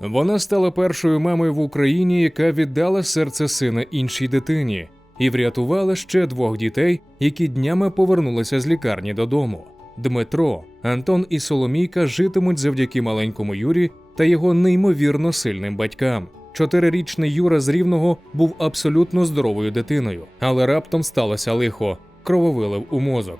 Вона стала першою мамою в Україні, яка віддала серце сина іншій дитині, і врятувала ще двох дітей, які днями повернулися з лікарні додому. Дмитро, Антон і Соломійка житимуть завдяки маленькому Юрі та його неймовірно сильним батькам. Чотирирічний Юра з Рівного був абсолютно здоровою дитиною, але раптом сталося лихо крововилив у мозок.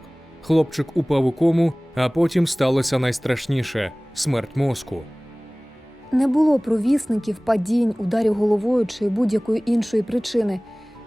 Хлопчик упав у кому, а потім сталося найстрашніше смерть мозку. Не було провісників, падінь, ударів головою чи будь-якої іншої причини.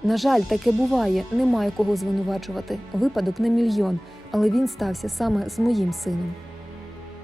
На жаль, таке буває, немає кого звинувачувати. Випадок не мільйон, але він стався саме з моїм сином.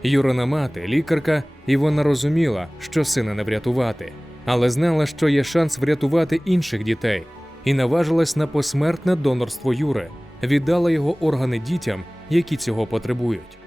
Юрина мати, лікарка, і вона розуміла, що сина не врятувати, але знала, що є шанс врятувати інших дітей, і наважилась на посмертне донорство Юри, віддала його органи дітям, які цього потребують.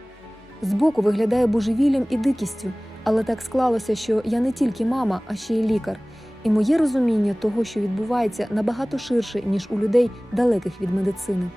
Збоку виглядає божевіллям і дикістю, але так склалося, що я не тільки мама, а ще й лікар. І моє розуміння того, що відбувається, набагато ширше, ніж у людей, далеких від медицини.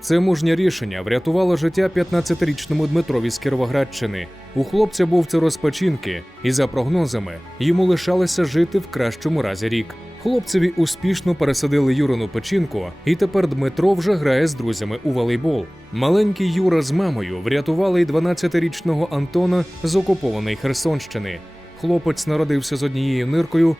Це мужнє рішення врятувало життя 15-річному Дмитрові з Кіровоградщини. У хлопця був це розпочинки, і за прогнозами йому лишалося жити в кращому разі рік. Хлопцеві успішно пересадили Юрину печінку, і тепер Дмитро вже грає з друзями у волейбол. Маленький Юра з мамою врятували й 12-річного Антона з окупованої Херсонщини. Хлопець народився з однією ниркою,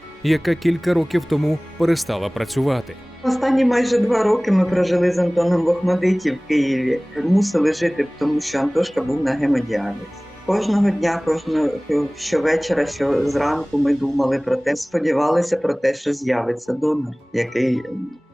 яка кілька років тому перестала працювати. Останні майже два роки ми прожили з Антоном в Охмадиті в Києві. Мусили жити, тому що Антошка був на гемодіалізі. Кожного дня, кожного щовечора, що зранку ми думали про те, сподівалися про те, що з'явиться донор, який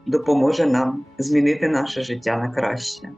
допоможе нам змінити наше життя на краще.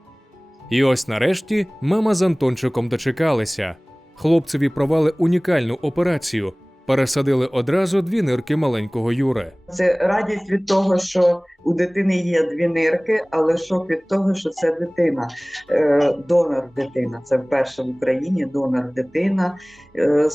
І ось нарешті мама з Антончиком дочекалися. Хлопцеві провели унікальну операцію. Пересадили одразу дві нирки маленького Юри. Це радість від того, що у дитини є дві нирки, але шок від того, що це дитина, Е, донор дитина. Це вперше в Україні донор дитина. Е,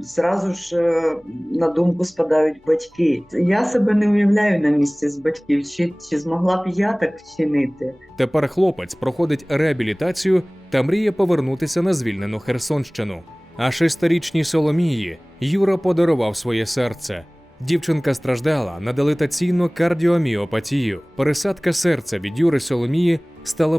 Зразу ж е, на думку спадають батьки. Я себе не уявляю на місці з батьків, чи, чи змогла б я так вчинити. Тепер хлопець проходить реабілітацію та мріє повернутися на звільнену Херсонщину. А шестирічній Соломії Юра подарував своє серце. Дівчинка страждала на делетаційну кардіоміопатію. Пересадка серця від Юри Соломії стала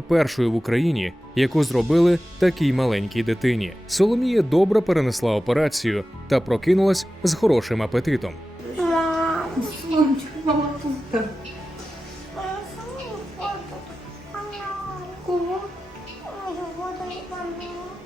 першою в Україні, яку зробили такій маленькій дитині. Соломія добре перенесла операцію та прокинулась з хорошим апетитом.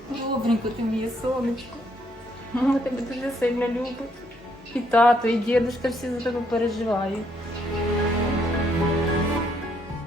Добренько ти моє сонечко. Мама тебе дуже сильно любить. І тато, і дідушка всі за тебе переживають.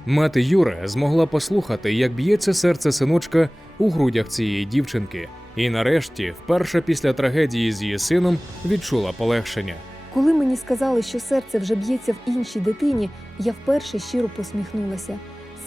Мати Юри змогла послухати, як б'ється серце синочка у грудях цієї дівчинки, і нарешті, вперше після трагедії з її сином, відчула полегшення. Коли мені сказали, що серце вже б'ється в іншій дитині, я вперше щиро посміхнулася.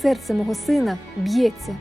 Серце мого сина б'ється.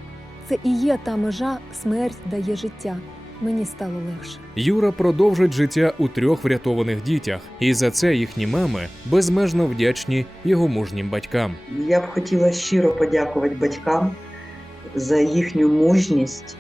Це і є та межа, смерть дає життя. Мені стало легше. Юра продовжить життя у трьох врятованих дітях, і за це їхні мами безмежно вдячні його мужнім батькам. Я б хотіла щиро подякувати батькам за їхню мужність,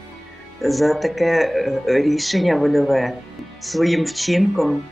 за таке е, рішення вольове. Своїм вчинком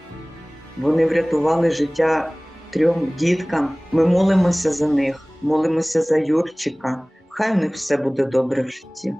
вони врятували життя трьом діткам. Ми молимося за них, молимося за Юрчика. Хай у них все буде добре в житті.